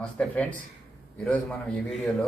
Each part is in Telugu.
నమస్తే ఫ్రెండ్స్. ఈరోజు మనం ఈ వీడియోలో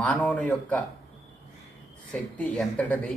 మానవుని యొక్క శక్తి ఎంతటిది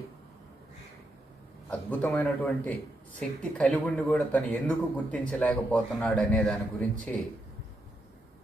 అద్భుతమైనటువంటి శక్తి కలిగి ఉండి కూడా తను ఎందుకు గుర్తించలేకపోతున్నాడు అనే దాని గురించి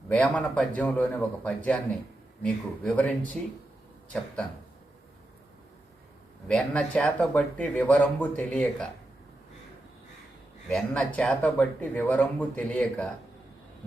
వేమన పద్యంలోని ఒక పద్యాన్ని మీకు వివరించి చెప్తాను. వెన్న చేత బట్టి వివరంబు తెలియక వెన్న చేత బట్టి వివరంబు తెలియక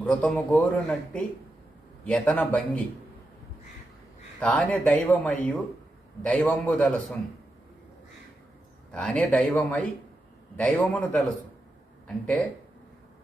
మృతము గోరు నట్టి యతన భంగి. తానే దైవమయ్యు దైవంబు దలసున్. తానే దైవమై దైవమును దలసు. అంటే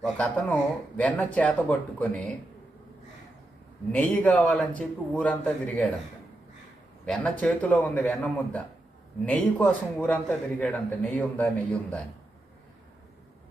ఒక అతను వెన్న చేత పట్టుకొని నెయ్యి కావాలని చెప్పి ఊరంతా తిరిగాడంట. వెన్న చేతిలో ఉంది వెన్న ముద్ద. నెయ్యి కోసం ఊరంతా తిరిగాడంట. నెయ్యి ఉందా నెయ్యి ఉందా అని.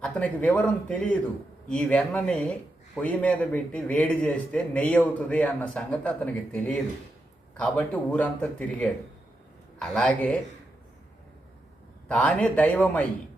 అతనికి వివరం తెలియదు. ఈ వెన్నని పొయ్యి మీద పెట్టి వేడి చేస్తే నెయ్యి అవుతుంది అన్న సంగతి అతనికి తెలియదు. కాబట్టి ఊరంతా తిరిగాడు. అలాగే తానే దైవమయ్యి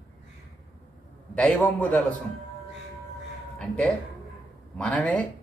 దైవంబు దలసం. అంటే మనమే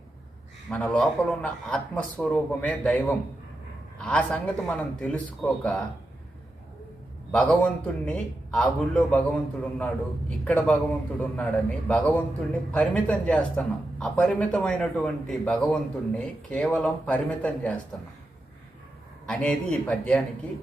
మన లోపల ఉన్న ఆత్మస్వరూపమే దైవం. ఆ సంగతి మనం తెలుసుకోక భగవంతుణ్ణి ఆ గుళ్ళో భగవంతుడు ఉన్నాడు ఇక్కడ భగవంతుడు ఉన్నాడని భగవంతుణ్ణి పరిమితం చేస్తున్నాం. అపరిమితమైనటువంటి భగవంతుణ్ణి కేవలం పరిమితం చేస్తున్నాం. అనేది ఈ పద్యానికి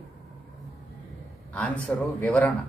ఆన్సరు వివరణ.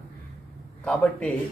కాబట్టి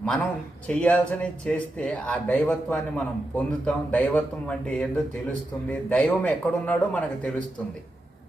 మనం చేయాల్సినవి చేస్తే ఆ దైవత్వాన్ని మనం పొందుతాం. దైవత్వం అంటే ఏందో తెలుస్తుంది. దైవం ఎక్కడున్నాడో మనకు తెలుస్తుంది.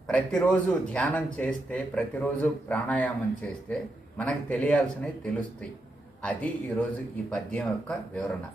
ప్రతిరోజు ధ్యానం చేస్తే ప్రతిరోజు ప్రాణాయామం చేస్తే మనకు తెలియాల్సినవి తెలుస్తాయి. అది ఈరోజు ఈ పద్యం యొక్క వివరణ.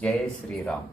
జయ శ్రీరామ్.